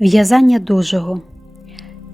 В'язання дужого.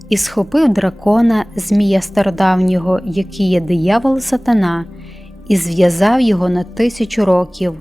І схопив дракона, змія стародавнього, який є диявол сатана, і зв'язав його на тисячу років.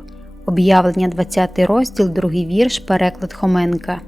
Об'явлення 20 розділ, другий вірш, переклад Хоменка.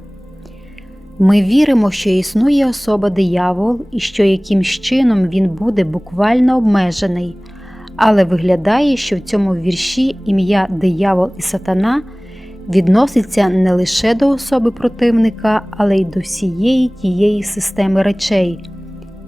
Ми віримо, що існує особа диявол і що якимсь чином він буде буквально обмежений, але виглядає, що в цьому вірші ім'я диявол і сатана відноситься не лише до особи противника, але й до всієї тієї системи речей,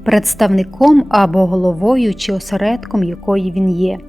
представником або головою чи осередком якої він є.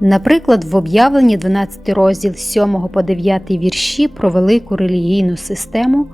Наприклад, в об'явленні 12 розділ 7 по 9 вірші про велику релігійну систему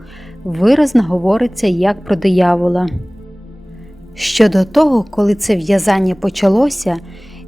виразно говориться як про диявола. Щодо того, коли це в'язання почалося,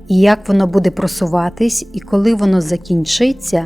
і як воно буде просуватись, і коли воно закінчиться,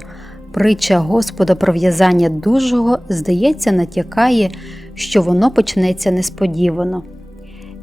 притча Господа про в'язання дужого, здається, натякає, що воно почнеться несподівано.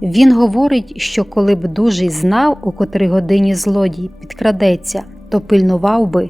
Він говорить, що коли б дужий знав, у котрій годині злодій підкрадеться, то пильнував би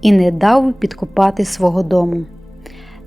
і не дав би підкопати свого дому.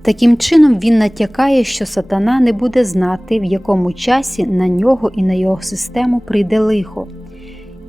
Таким чином, він натякає, що сатана не буде знати, в якому часі на нього і на його систему прийде лихо,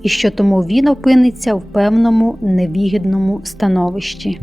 і що тому він опиниться в певному невигідному становищі.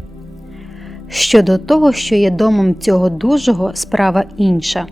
Щодо того, що є домом цього дужого, справа інша.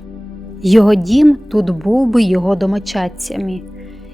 Його дім тут був би його домочадцями,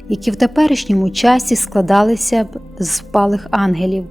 які в теперішньому часі складалися б з впалих ангелів.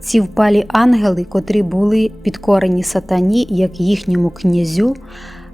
Ці впалі ангели, котрі були підкорені сатані як їхньому князю,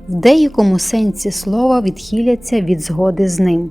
в деякому сенсі слова відхиляться від згоди з ним.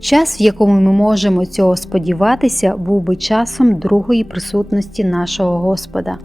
Час, в якому ми можемо цього сподіватися, був би часом другої присутності нашого Господа.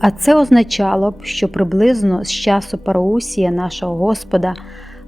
А це означало б, що приблизно з часу пароусія нашого Господа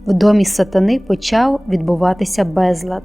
в домі сатани почав відбуватися безлад,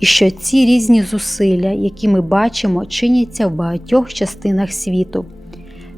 і що ці різні зусилля, які ми бачимо, чиняться в багатьох частинах світу,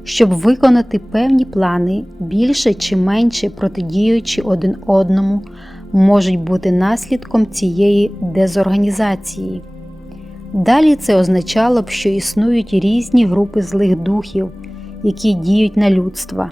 щоб виконати певні плани, більше чи менше протидіючи один одному, можуть бути наслідком цієї дезорганізації. Далі це означало б, що існують різні групи злих духів, які діють на людство.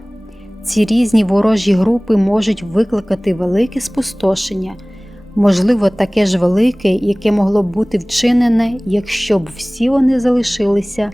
Ці різні ворожі групи можуть викликати велике спустошення, можливо, таке ж велике, яке могло б бути вчинене, якщо б всі вони залишилися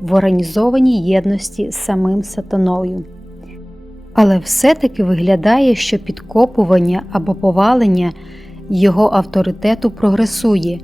в організованій єдності з самим сатаною. Але все-таки виглядає, що підкопування або повалення його авторитету прогресує.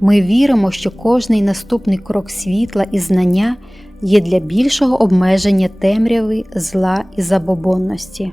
Ми віримо, що кожний наступний крок світла і знання є для більшого обмеження темряви, зла і забобонності.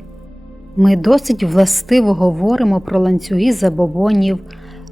Ми досить властиво говоримо про ланцюги забобонів,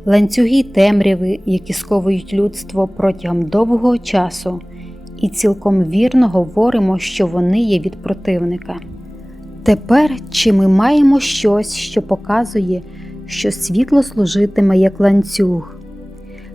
ланцюги темряви, які сковують людство протягом довгого часу, і цілком вірно говоримо, що вони є від противника. Тепер чи ми маємо щось, що показує, що світло служитиме як ланцюг?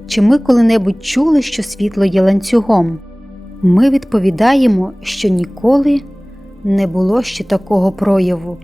Чи ми коли-небудь чули, що світло є ланцюгом? Ми відповідаємо, що ніколи не було ще такого прояву.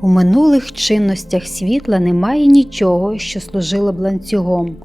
У минулих чинностях світла немає нічого, що служило б ланцюгом,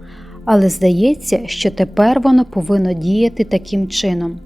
але здається, що тепер воно повинно діяти таким чином.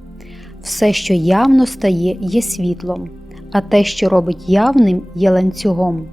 Все, що явно стає, є світлом, а те, що робить явним, є ланцюгом,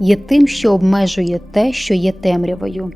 є тим, що обмежує те, що є темрявою.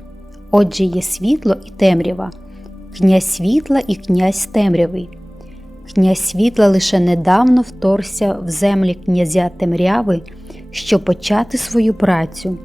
Отже, є світло і темрява, князь світла і князь темряви. Князь світла лише недавно вторгся в землі князя темряви, щоб почати свою працю.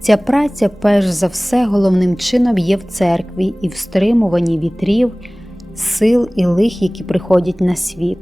Ця праця, перш за все, головним чином є в церкві і в стримуванні вітрів, сил і лих, які приходять на світ.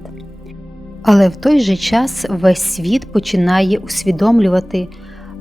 Але в той же час весь світ починає усвідомлювати,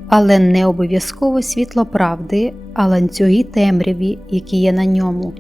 але не обов'язково світло правди, а ланцюги темряві, які є на ньому,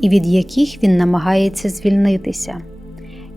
і від яких він намагається звільнитися.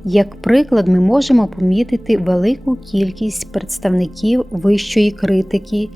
Як приклад, ми можемо помітити велику кількість представників вищої критики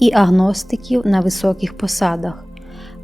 і агностиків на високих посадах.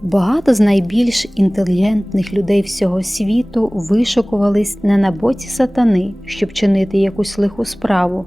Багато з найбільш інтелігентних людей всього світу вишукувались не на боці сатани, щоб чинити якусь лиху справу,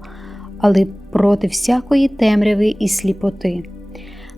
але проти всякої темряви і сліпоти.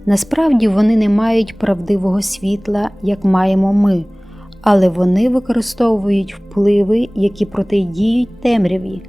Насправді вони не мають правдивого світла, як маємо ми але вони використовують впливи, які протидіють темряві,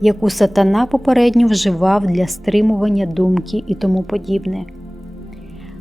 яку сатана попередньо вживав для стримування думки і тому подібне.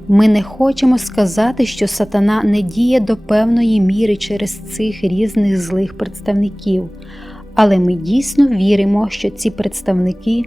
Ми не хочемо сказати, що сатана не діє до певної міри через цих різних злих представників, але ми дійсно віримо, що ці представники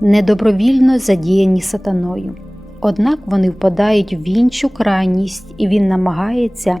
недобровільно задіяні сатаною. Однак вони впадають в іншу крайність, і він намагається,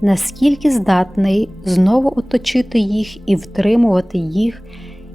наскільки здатний, знову оточити їх і втримувати їх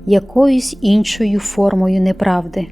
якоюсь іншою формою неправди.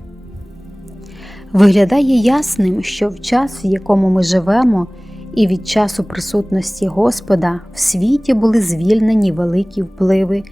Виглядає ясним, що в час, в якому ми живемо, і від часу присутності Господа в світі були звільнені великі впливи,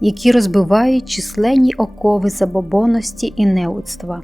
які розбивають численні окови забобонності і неудства.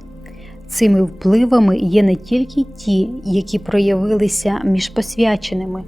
Цими впливами є не тільки ті, які проявилися між посвяченими,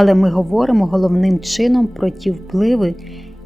але ми говоримо головним чином про ті впливи,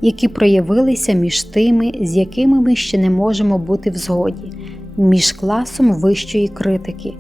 які проявилися між тими, з якими ми ще не можемо бути в згоді, між класом вищої критики.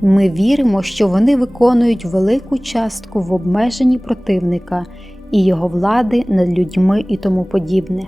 Ми віримо, що вони виконують велику частку в обмеженні противника і його влади над людьми і тому подібне.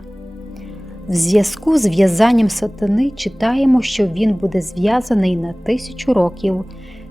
В зв'язку з в'язанням сатани читаємо, що він буде зв'язаний на тисячу років,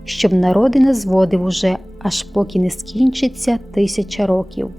щоб народи не зводив уже, аж поки не скінчиться тисяча років.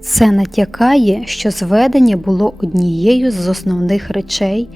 Це натякає, що зведення було однією з основних речей,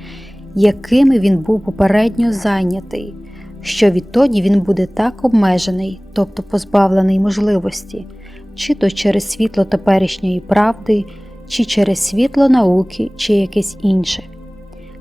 якими він був попередньо зайнятий, що відтоді він буде так обмежений, тобто позбавлений можливості, чи то через світло теперішньої правди, чи через світло науки, чи якесь інше,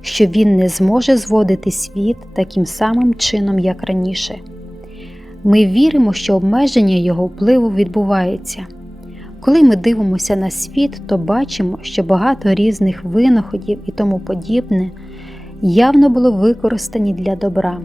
що він не зможе зводити світ таким самим чином, як раніше. Ми віримо, що обмеження його впливу відбувається. Коли ми дивимося на світ, то бачимо, що багато різних винаходів і тому подібне явно було використані для добра.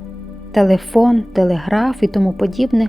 Телефон, телеграф і тому подібне,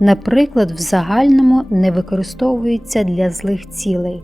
наприклад, в загальному не використовуються для злих цілей,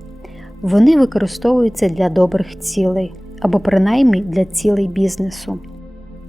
вони використовуються для добрих цілей або принаймні для цілей бізнесу.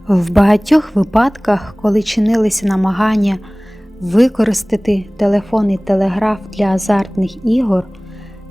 В багатьох випадках, коли чинилися намагання використати телефон і телеграф для азартних ігор,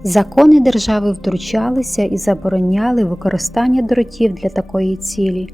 закони держави втручалися і забороняли використання дротів для такої цілі.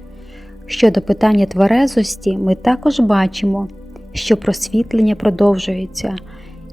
Щодо питання тверезості, ми також бачимо, що просвітлення продовжується,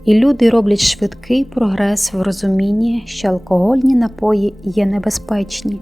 і люди роблять швидкий прогрес в розумінні, що алкогольні напої є небезпечні.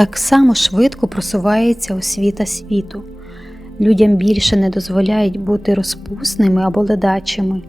Так само швидко просувається освіта світу. Людям більше не дозволяють бути розпусними або ледачими.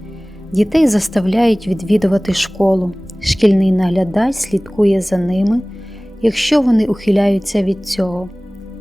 Дітей заставляють відвідувати школу. Шкільний наглядач слідкує за ними, якщо вони ухиляються від цього.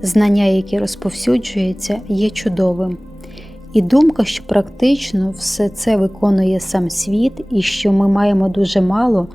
Знання, яке розповсюджується, є чудовим. І думка, що практично все це виконує сам світ і що ми маємо дуже мало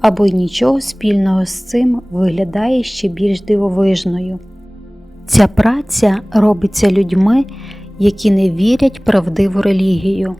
або й нічого спільного з цим, виглядає ще більш дивовижною. Ця праця робиться людьми, які не вірять правдиву релігію,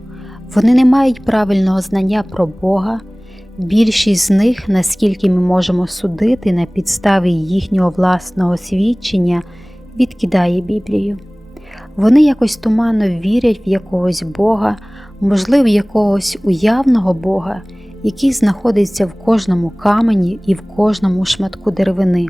вони не мають правильного знання про Бога. Більшість з них, наскільки ми можемо судити на підставі їхнього власного свідчення, відкидає Біблію. Вони якось туманно вірять в якогось Бога, можливо, якогось уявного Бога, який знаходиться в кожному камені і в кожному шматку деревини.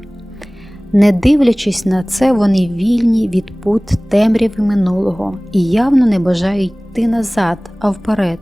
Не дивлячись на це, вони вільні від пут темряви минулого і явно не бажають йти назад, а вперед.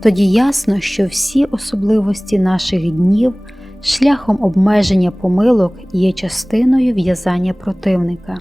Тоді ясно, що всі особливості наших днів шляхом обмеження помилок є частиною в'язання противника.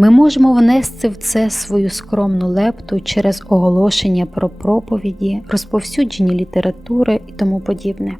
Ми можемо внести в це свою скромну лепту через оголошення про проповіді, розповсюдження літератури і тому подібне.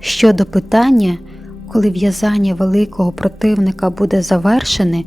Щодо питання, коли в'язання великого противника буде завершене,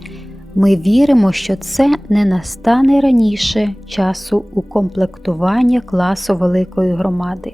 ми віримо, що це не настане раніше часу укомплектування класу великої громади.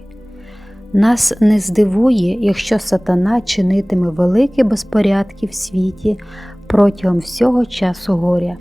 Нас не здивує, якщо сатана чинитиме великі безпорядки в світі протягом всього часу горя.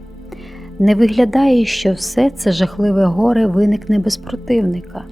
Не виглядає, що все це жахливе горе виникне без противника.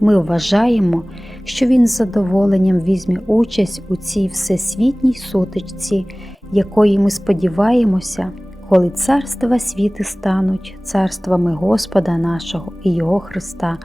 Ми вважаємо, що він з задоволенням візьме участь у цій всесвітній сутичці, якої ми сподіваємося, коли царства світи стануть царствами Господа нашого і Його Христа,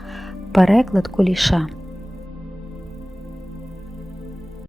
переклад Куліша.